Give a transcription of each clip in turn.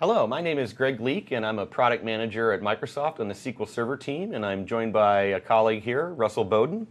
Hello, my name is Greg Leake, and I'm a product manager at Microsoft on the SQL Server team, and I'm joined by a colleague here, Russell Bowden.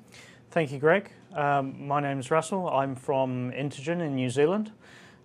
Thank you, Greg. Um, my name is Russell. I'm from Intergen in New Zealand,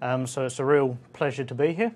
um, so it's a real pleasure to be here.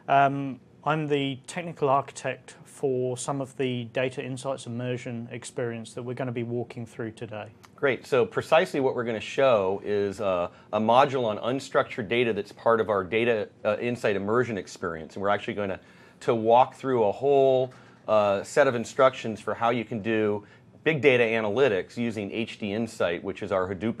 Um, I'm the technical architect for some of the data insights immersion experience that we're going to be walking through today. Great. So precisely what we're going to show is uh, a module on unstructured data that's part of our data uh, insight immersion experience, and we're actually going to to walk through a whole uh, set of instructions for how you can do big data analytics using HD Insight, which is our Hadoop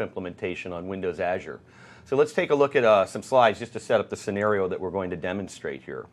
implementation on Windows Azure. So let's take a look at uh, some slides just to set up the scenario that we're going to demonstrate here.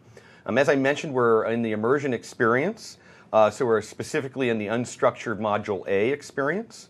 Um, as I mentioned, we're in the immersion experience, uh, so we're specifically in the unstructured module A experience.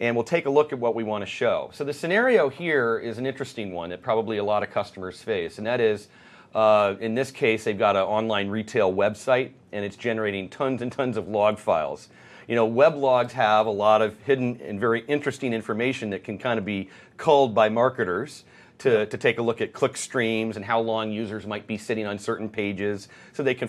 And we'll take a look at what we want to show. So the scenario here is an interesting one that probably a lot of customers face, and that is, uh, in this case, they've got an online retail website, and it's generating tons and tons of log files. You know, web logs have a lot of hidden and very interesting information that can kind of be culled by marketers to, to take a look at click streams and how long users might be sitting on certain pages so they can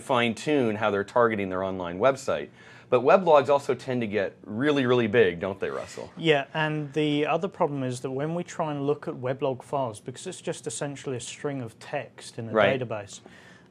fine tune how they're targeting their online website. But weblogs also tend to get really, really big, don't they, Russell? Yeah, and the other problem is that when we try and look at weblog files, because it's just essentially a string of text in a right. database,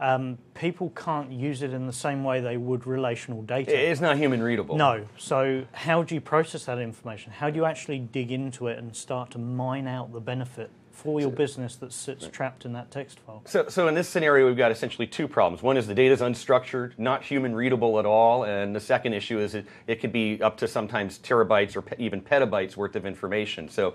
um, people can't use it in the same way they would relational data. It's not human readable. No. So, how do you process that information? How do you actually dig into it and start to mine out the benefit for your business that sits trapped in that text file. So, so in this scenario, we've got essentially two problems. One is the data is unstructured, not human readable at all, and the second issue is it, it could be up to sometimes terabytes or pe even petabytes worth of information. So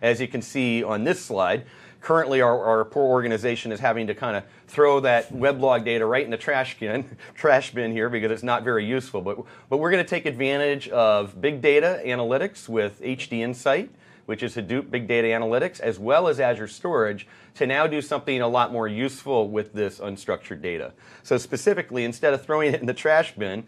as you can see on this slide, currently our, our poor organization is having to kind of throw that weblog data right in the trash can, trash bin here because it's not very useful. But, but we're going to take advantage of big data analytics with HD Insight which is Hadoop Big Data Analytics, as well as Azure Storage, to now do something a lot more useful with this unstructured data. So specifically, instead of throwing it in the trash bin,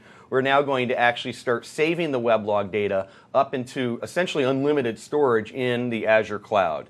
we're now going to actually start saving the weblog data up into essentially unlimited storage in the Azure cloud.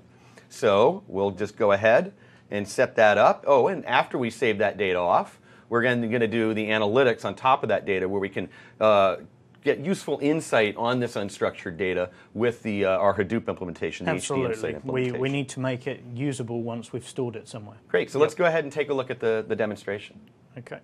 So we'll just go ahead and set that up. Oh, and after we save that data off, we're going to do the analytics on top of that data where we can uh, get useful insight on this unstructured data with the, uh, our Hadoop implementation, Absolutely. implementation. We, we need to make it usable once we've stored it somewhere. Great. So yep. let's go ahead and take a look at the, the demonstration. Okay.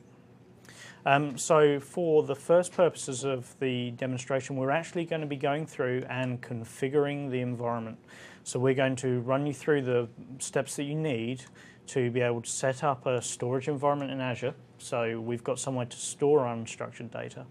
Um, so for the first purposes of the demonstration, we're actually going to be going through and configuring the environment. So we're going to run you through the steps that you need to be able to set up a storage environment in Azure. So we've got somewhere to store our unstructured data.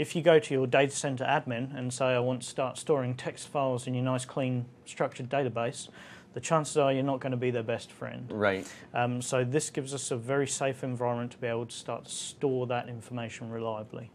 If you go to your data center admin and say, I want to start storing text files in your nice, clean, structured database, the chances are you're not going to be their best friend. Right. Um, so this gives us a very safe environment to be able to start to store that information reliably.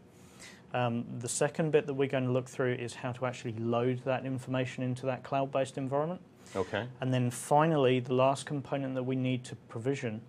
Um, the second bit that we're going to look through is how to actually load that information into that cloud-based environment. Okay. And then finally, the last component that we need to provision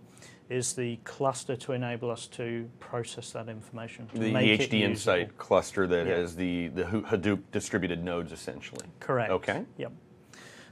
is the cluster to enable us to process that information. The HD Insight cluster that has the, the Hadoop distributed nodes essentially. Correct. Okay. Yep.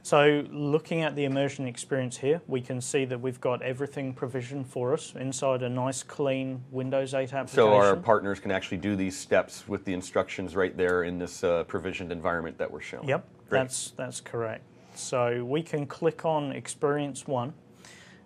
So looking at the immersion experience here, we can see that we've got everything provisioned for us inside a nice clean Windows 8 application. So our partners can actually do these steps with the instructions right there in this uh, provisioned environment that we're showing. Yep, Great. that's, that's correct. So we can click on Experience 1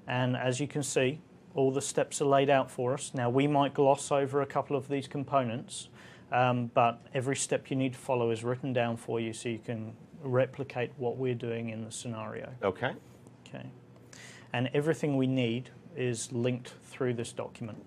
and as you can see, all the steps are laid out for us. Now, we might gloss over a couple of these components, um, but every step you need to follow is written down for you so you can replicate what we're doing in the scenario. Okay. Okay. And everything we need is linked through this document.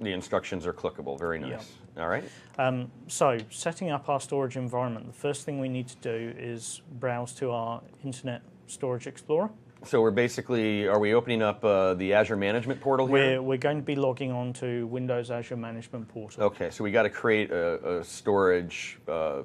The instructions are clickable. Very nice. Yep. All right. Um, so, setting up our storage environment, the first thing we need to do is browse to our Internet Storage Explorer. So we're basically, are we opening up uh, the Azure Management Portal here? We're, we're going to be logging on to Windows Azure Management Portal. Okay, so we got to create a, a storage uh,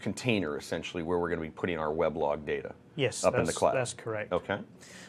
container essentially where we're going to be putting our weblog data. Yes, up in the cloud. That's correct. Okay.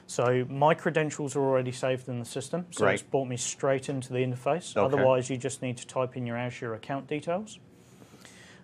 So my credentials are already saved in the system, so right. it's brought me straight into the interface. Okay. Otherwise, you just need to type in your Azure account details.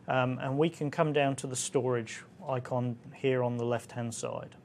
Um, and we can come down to the storage icon here on the left-hand side.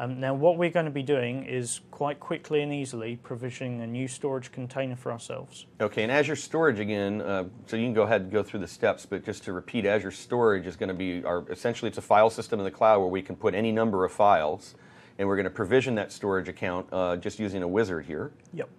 Um, now, what we're going to be doing is quite quickly and easily provisioning a new storage container for ourselves. Okay, and Azure Storage again, uh, so you can go ahead and go through the steps, but just to repeat, Azure Storage is going to be our, essentially it's a file system in the cloud where we can put any number of files, and we're going to provision that storage account uh, just using a wizard here. Yep.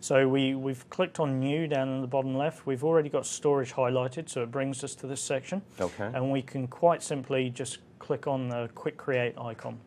So we, we've clicked on New down in the bottom left. We've already got storage highlighted, so it brings us to this section. Okay. And we can quite simply just click on the Quick Create icon.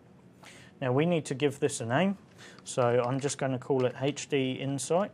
Now we need to give this a name, so I'm just going to call it HD Insight.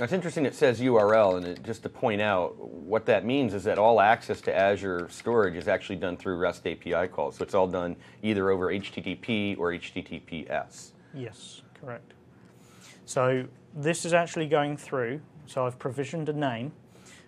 It's interesting it says URL, and it, just to point out, what that means is that all access to Azure Storage is actually done through REST API calls. So it's all done either over HTTP or HTTPS. Yes, correct. So this is actually going through, so I've provisioned a name,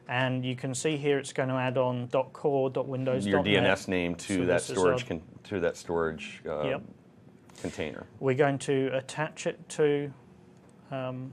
and you can see here it's going to add on .core.windows.net. Your DNS name to So that storage our- to that storage uh, Yep. Container. We're going to attach it to um,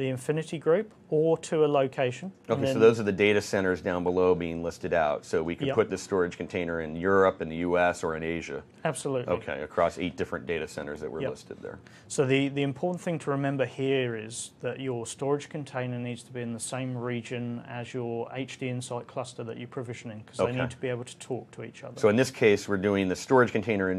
the Affinity Group or to a location. Okay, so those are the data centers down below being listed out. So we could Yep. put the storage container in Europe, in the US, or in Asia. Absolutely. Okay, across eight different data centers that were Yep. listed there. So the, the important thing to remember here is that your storage container needs to be in the same region as your HD Insight cluster that you're provisioning because Okay. they need to be able to talk to each other. So in this case, we're doing the storage container in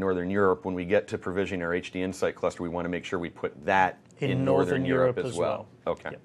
Northern Europe. When we get to provisioning our HD Insight cluster, we want to make sure we put that in, In Northern, Northern Europe, Europe as well. well. Okay. Yep.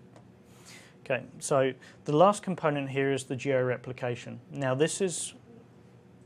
Okay, so the last component here is the geo-replication. Now this is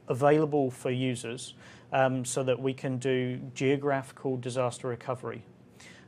available for users um, so that we can do geographical disaster recovery.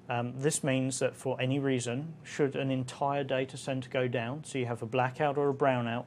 Um, this means that for any reason, should an entire data center go down, so you have a blackout or a brownout,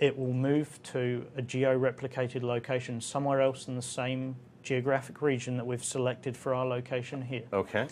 it will move to a geo-replicated location somewhere else in the same geographic region that we've selected for our location here. Okay.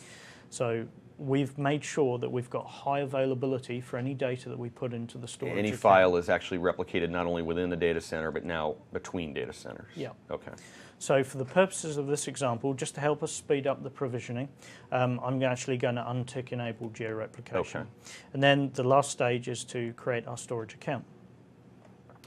So we've made sure that we've got high availability for any data that we put into the storage. Any account. file is actually replicated not only within the data center, but now between data centers. Yeah. Okay. So for the purposes of this example, just to help us speed up the provisioning, um, I'm actually going to untick enable georeplication. Okay. And then the last stage is to create our storage account.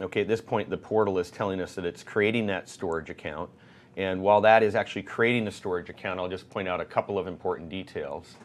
Okay, at this point, the portal is telling us that it's creating that storage account. And while that is actually creating the storage account, I'll just point out a couple of important details.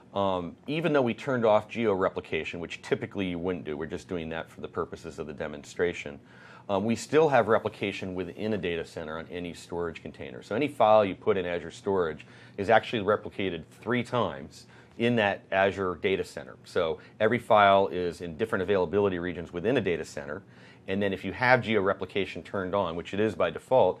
Um, even though we turned off geo-replication, which typically you wouldn't do, we're just doing that for the purposes of the demonstration, um, we still have replication within a data center on any storage container. So any file you put in Azure Storage is actually replicated three times in that Azure data center. So every file is in different availability regions within a data center. And then if you have geo-replication turned on, which it is by default,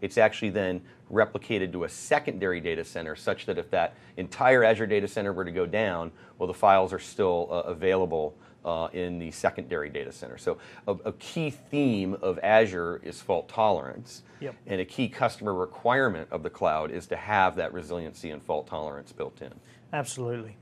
it's actually then replicated to a secondary data center such that if that entire Azure data center were to go down, well, the files are still uh, available uh, in the secondary data center. So a, a key theme of Azure is fault tolerance. Yep. And a key customer requirement of the cloud is to have that resiliency and fault tolerance built in. Absolutely.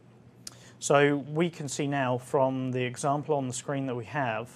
So we can see now from the example on the screen that we have,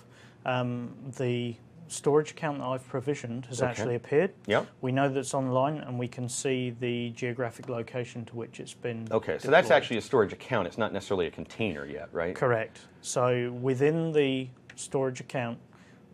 um, the storage account that I've provisioned has Okay. actually appeared. Yep. We know that it's online and we can see the geographic location to which it's been. Okay, so that's actually a storage account. It's not necessarily a container yet, right? Correct. So within the storage account,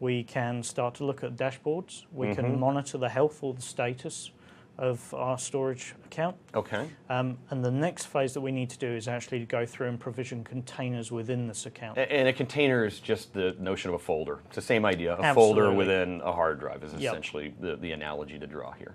we can start to look at dashboards. We Mm-hmm. can monitor the health or the status of our storage account. Okay. Um, and the next phase that we need to do is actually to go through and provision containers within this account. A- And a container is just the notion of a folder. It's the same idea. A folder Absolutely. within a hard drive is Yep. essentially the, the analogy to draw here.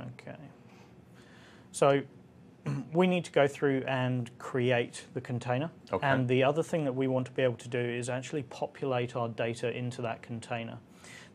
Okay. So we need to go through and create the container. Okay. And the other thing that we want to be able to do is actually populate our data into that container.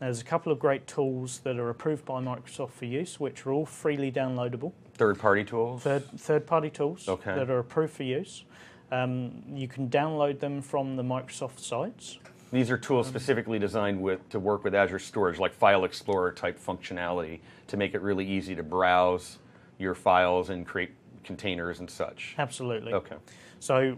There's a couple of great tools that are approved by Microsoft for use, which are all freely downloadable. Third party tools? Third, third-party tools Okay. that are approved for use. Um, you can download them from the Microsoft sites. These are tools specifically designed with, to work with Azure Storage, like File Explorer type functionality, to make it really easy to browse your files and create containers and such. Absolutely. Okay. So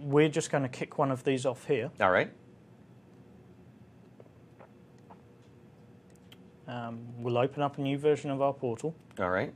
we're just going to kick one of these off here. All right. Um, we'll open up a new version of our portal. All right.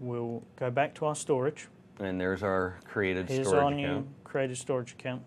We'll go back to our storage. And there's our created Here's storage our account. new created storage account.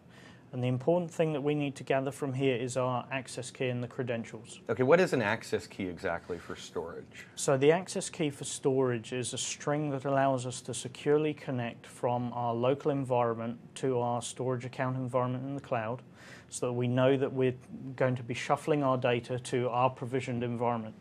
And the important thing that we need to gather from here is our access key and the credentials. Okay, what is an access key exactly for storage? So the access key for storage is a string that allows us to securely connect from our local environment to our storage account environment in the cloud so that we know that we're going to be shuffling our data to our provisioned environment.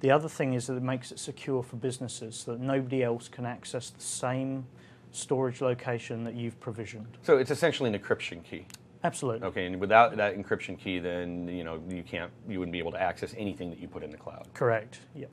The other thing is that it makes it secure for businesses so that nobody else can access the same storage location that you've provisioned. So it's essentially an encryption key. Absolutely. Okay, and without that encryption key, then you know you can't, you wouldn't be able to access anything that you put in the cloud. Correct. Yep.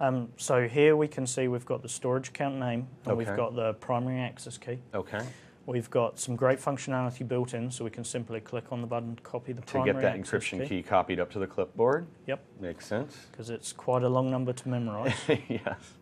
Um, so here we can see we've got the storage account name and we've got the primary access key. Okay, We've got some great functionality built in, so we can simply click on the button, copy the to get that encryption key copied up to the clipboard. Yep, Makes sense. because it's quite a long number to memorize. yes.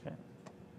okay.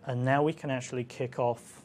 And now we can actually kick off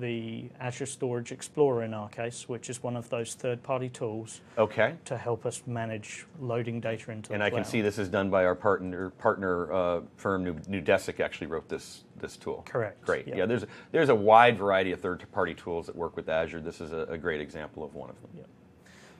the Azure Storage Explorer in our case, which is one of those third-party tools Okay, to help us manage loading data into and the I can see this is done by our partner partner uh, firm, New, Neudesic actually wrote this this tool. Correct. Great. Yep. Yeah, there's there's a wide variety of third-party tools that work with Azure. This is a, a great example of one of them.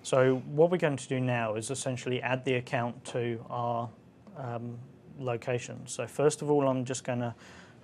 So what we're going to do now is essentially add the account to our um, location. So first of all, I'm just going to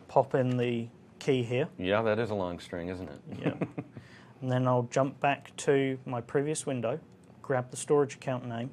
pop in the key here. Yeah, that is a long string, isn't it? Yeah. and then I'll jump back to my previous window, grab the storage account name,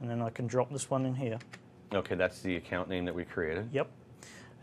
and then I can drop this one in here. Okay, that's the account name that we created. Yep.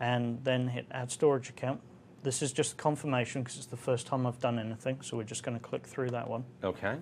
And then hit add storage account. This is just confirmation because it's the first time I've done anything, so we're just going to click through that one. Okay.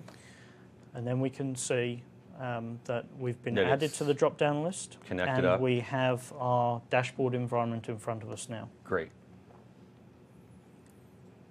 And then we can see um, that we've been That added to the drop down list. connected and up. we have our dashboard environment in front of us now. Great.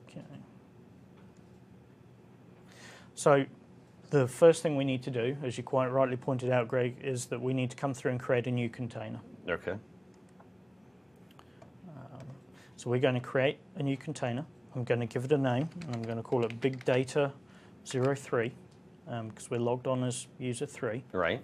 Okay. So the first thing we need to do, as you quite rightly pointed out, Greg, is that we need to come through and create a new container. Okay. So we're going to create a new container. I'm going to give it a name, and I'm going to call it Big Data 03 because we're logged on as user 3. Right.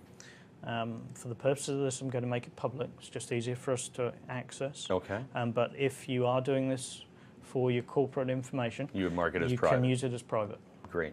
Um, for the purposes of this, I'm going to make it public. It's just easier for us to access. Okay. Um, but if you are doing this for your corporate information, You would mark it as you private. can use it as private. Great.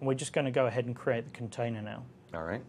And we're just going to go ahead and create the container now. All right.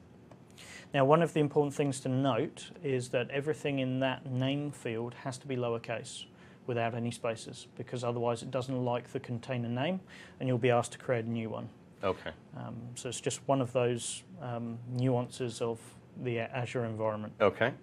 Now, one of the important things to note is that everything in that name field has to be lowercase without any spaces because otherwise it doesn't like the container name and you'll be asked to create a new one. Okay. Um, so it's just one of those um, nuances of the Azure environment. Okay.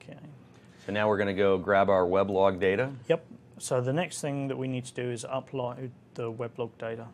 Okay. So now we're going to go grab our weblog data. Yep. So the next thing that we need to do is upload the weblog data.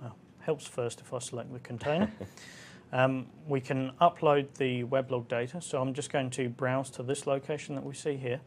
Well, helps first if I select the container. um, we can upload the weblog data. So I'm just going to browse to this location that we see here.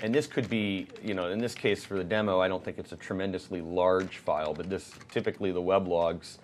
And this could be, you know, in this case for the demo, I don't think it's a tremendously large file, but this typically the weblogs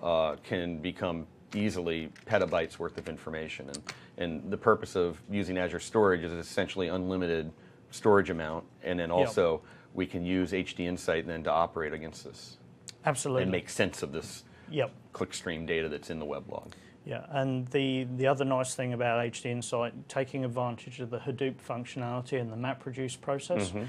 uh, can become easily petabytes worth of information. And, and the purpose of using Azure Storage is essentially unlimited storage amount, and then also we can use HD Insight then to operate against this Absolutely. and make sense of this Yep. clickstream data that's in the weblog. Yeah, and the, the other nice thing about HD Insight, taking advantage of the Hadoop functionality and the MapReduce process, mm-hmm.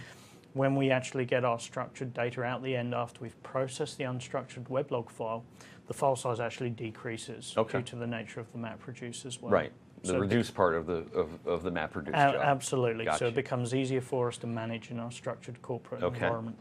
when we actually get our structured data out the end after we've processed the unstructured weblog file, the file size actually decreases Okay. due to the nature of the MapReduce as well. Right. The So reduced part of the of, of the MapReduce A- job. absolutely. So it becomes easier for us to manage in our structured corporate Okay. environment.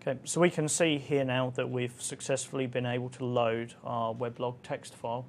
Okay, so we can see here now that we've successfully been able to load our weblog text file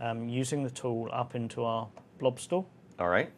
um, using the tool up into our blob store. All right.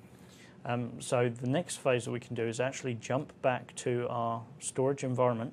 Um, so the next phase that we can do is actually jump back to our storage environment.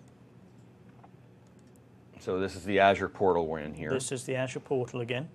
So this is the Azure portal we're in here. This is the Azure portal again.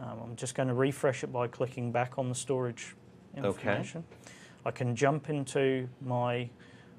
Um, I'm just going to refresh it by clicking back on the storage information. Okay. I can jump into my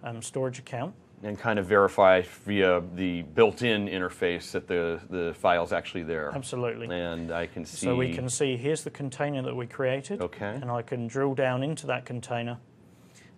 um, storage account. and kind of verify via the built-in interface that the, the file's actually there. Absolutely. And I can see. So we can see here's the container that we created. Okay. And I can drill down into that container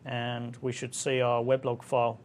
and we should see our weblog file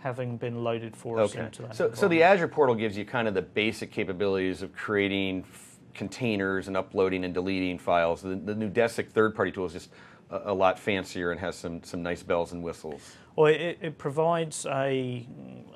having been loaded for us Okay. into that. So, so the. Azure portal gives you kind of the basic capabilities of creating f- containers and uploading and deleting files. The, the Neudesic third-party tool is just a, a, lot fancier and has some, some nice bells and whistles. Well, it, it provides a,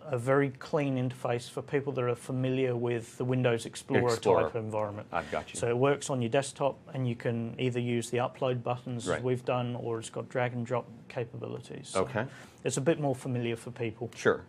a very clean interface for people that are familiar with the Windows Explorer, Explorer. type environment. I've got you. So it works on your desktop, and you can either use the upload buttons Right. as we've done, or it's got drag and drop capabilities. So Okay, It's a bit more familiar for people. sure.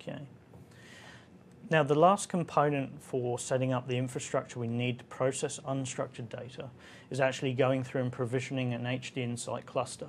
Okay. Now, the last component for setting up the infrastructure we need to process unstructured data is actually going through and provisioning an HD Insight cluster.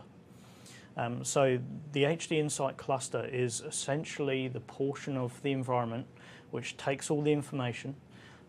Um, so, the HD Insight cluster is essentially the portion of the environment which takes all the information,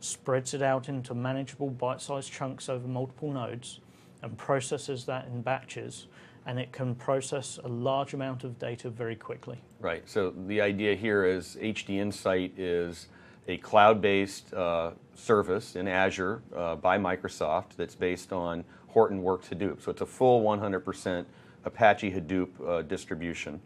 spreads it out into manageable bite sized chunks over multiple nodes, and processes that in batches. And it can process a large amount of data very quickly. Right. So the idea here is HD Insight is a cloud-based uh, service in Azure uh, by Microsoft that's based on Hortonworks Hadoop. So it's a full 100% Apache Hadoop uh, distribution.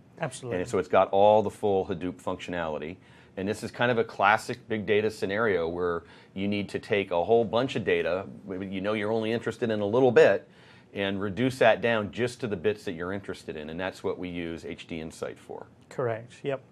Absolutely. And so it's got all the full Hadoop functionality. And this is kind of a classic big data scenario where you need to take a whole bunch of data, you know you're only interested in a little bit, and reduce that down just to the bits that you're interested in. And that's what we use HD Insight for. Correct, yep.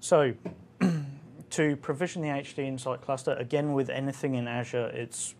So, to provision the HD Insight cluster, again with anything in Azure, it's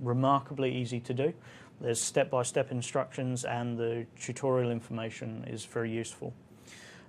remarkably easy to do. There's step-by-step instructions and the tutorial information is very useful.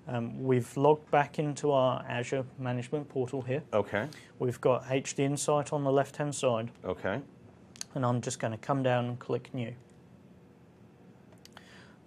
Um, we've logged back into our Azure management portal here. Okay, We've got HD Insight on the left-hand side, okay. And I'm just going to come down and click New.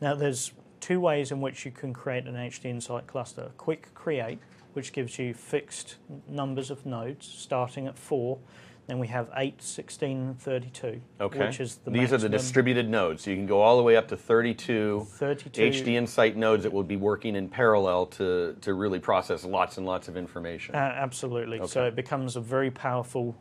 Now, there's two ways in which you can create an HD Insight cluster. Quick Create, which gives you fixed numbers of nodes starting at four. Then we have 8, 16, and 32, Okay. which is the These are the distributed nodes. So you can go all the way up to 32 32 HD Insight nodes that will be working in parallel to, to really process lots and lots of information. Uh, absolutely. So it becomes a very powerful,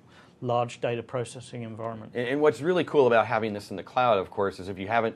large data processing environment. And, what's really cool about having this in the cloud, of course, is if you haven't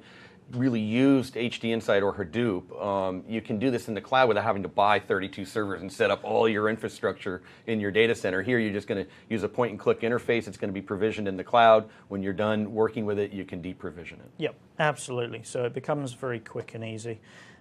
really used HD Insight or Hadoop, um, you can do this in the cloud without having to buy 32 servers and set up all your infrastructure in your data center. Here, you're just going to use a point and click interface. It's going to be provisioned in the cloud. When you're done working with it, you can deprovision it. Yep, absolutely. So it becomes very quick and easy.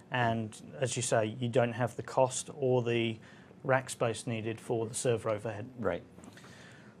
And as you say, you don't have the cost or the rack space needed for the server overhead. Right.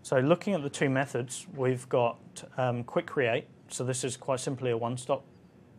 So looking at the two methods, we've got um, Quick Create. So this is quite simply a one-stop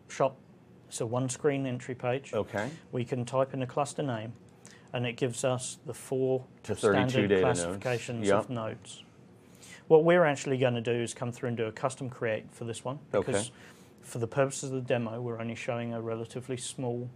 shop. It's a one-screen entry page. Okay. We can type in a cluster name, and it gives us the four To standard data nodes. classifications Yep. of nodes. What we're actually going to do is come through and do a custom create for this one Okay. because for the purposes of the demo, we're only showing a relatively small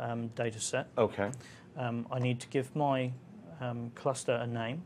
um, data set. Okay. Um, I need to give my um, cluster a name.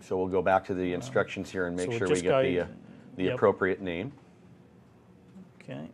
So we'll go back to the instructions here and make so we'll sure we just get go- the, uh, the yep. appropriate name. Okay.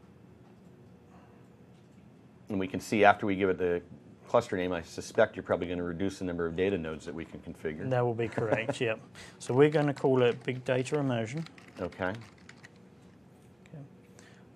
And we can see after we give it the cluster name, I suspect you're probably going to reduce the number of data nodes that we can configure. That will be correct, yep. So we're going to call it Big Data Immersion Okay.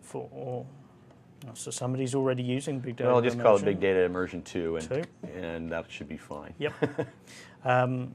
for, oh, so somebody's already using Big Data Well, I'll just call it Immersion. Big Data Immersion 2, and, Two. and that should be fine. Yep. um,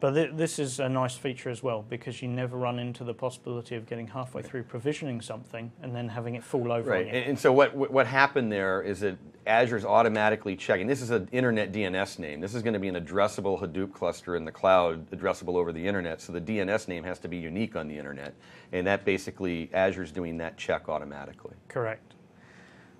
but th- this is a nice feature as well because you never run into the possibility of getting halfway through provisioning something and then having it fall over Right, and, and so what, what what happened there is that Azure is automatically checking. This is an internet DNS name. This is going to be an addressable Hadoop cluster in the cloud, addressable over the internet. So the DNS name has to be unique on the internet, and that basically Azure's doing that check automatically. Correct.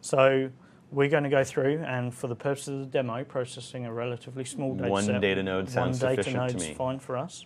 So we're going to go through and for the purpose of the demo, processing a relatively small data One set. data node sounds One data sufficient to node's me. fine for us.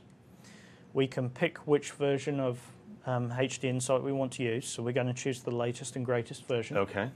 We can pick which version of um, HD Insight we want to use. So we're going to choose the latest and greatest version. Okay.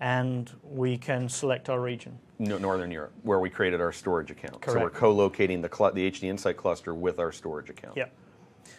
And we can select our region. No, Northern Europe, where we created our storage account. So we're Correct. co-locating the, cl- the HD Insight cluster with our storage account. Yep.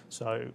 So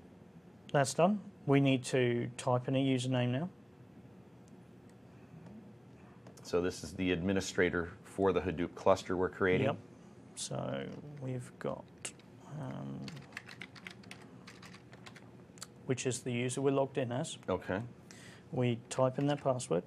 that's done. We need to type in a username now. So this is the administrator for the Hadoop cluster we're creating. Yep. So we've got, um, which is the user we're logged in as. Okay. We type in their password.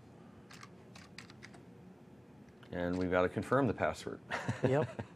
And we've got to confirm the password. Yep.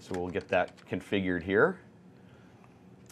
So we'll get that configured here.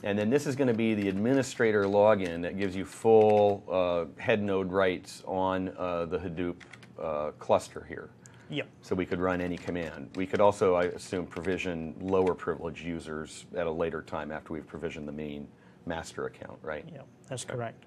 And then this is going to be the administrator login that gives you full uh, head node rights on uh, the Hadoop uh, cluster here. Yep. So we could run any command. We could also, I assume, provision lower privilege users at a later time after we've provisioned the main master account, right? Yep, that's correct.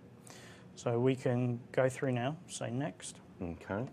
So we can go through now, say next. Okay.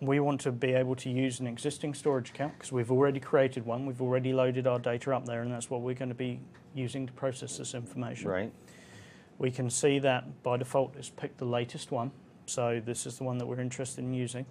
We want to be able to use an existing storage account because we've already created one. We've already loaded our data up there, and that's what we're going to be using to process this information. Right. We can see that by default it's picked the latest one. So this is the one that we're interested in using.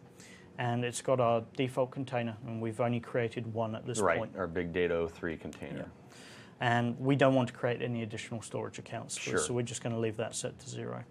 And it's got our default container, and we've only created one at this Right. point. Our Big Data 03 container. Yeah. And we don't want to create any additional storage accounts, Sure. so we're just going to leave that set to zero.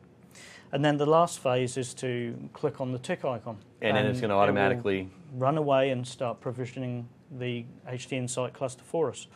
And then the last phase is to click on the tick icon. And then it's going to automatically. run away and start provisioning the HD Insight cluster for us.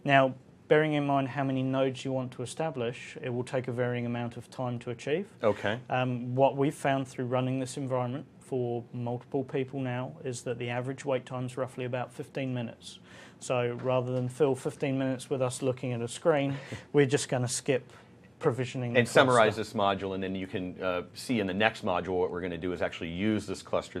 Now, bearing in mind how many nodes you want to establish, it will take a varying amount of time to achieve. Okay. Um, what we've found through running this environment for multiple people now is that the average wait time is roughly about 15 minutes. So rather than fill 15 minutes with us looking at a screen, we're just going to skip provisioning. And summarize this module, and then you can uh, see in the next module what we're going to do is actually use this cluster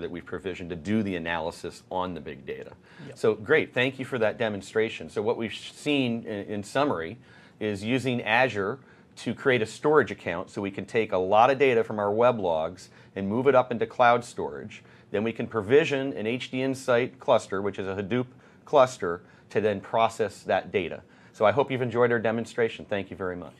that we've provisioned to do the analysis on the big data. Yep. So great, thank you for that demonstration. So what we've seen in, in summary is using Azure to create a storage account so we can take a lot of data from our web logs and move it up into cloud storage. Then we can provision an HD Insight cluster, which is a Hadoop cluster, to then process that data. So I hope you've enjoyed our demonstration. Thank you very much.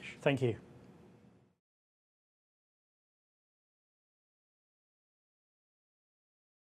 Thank you.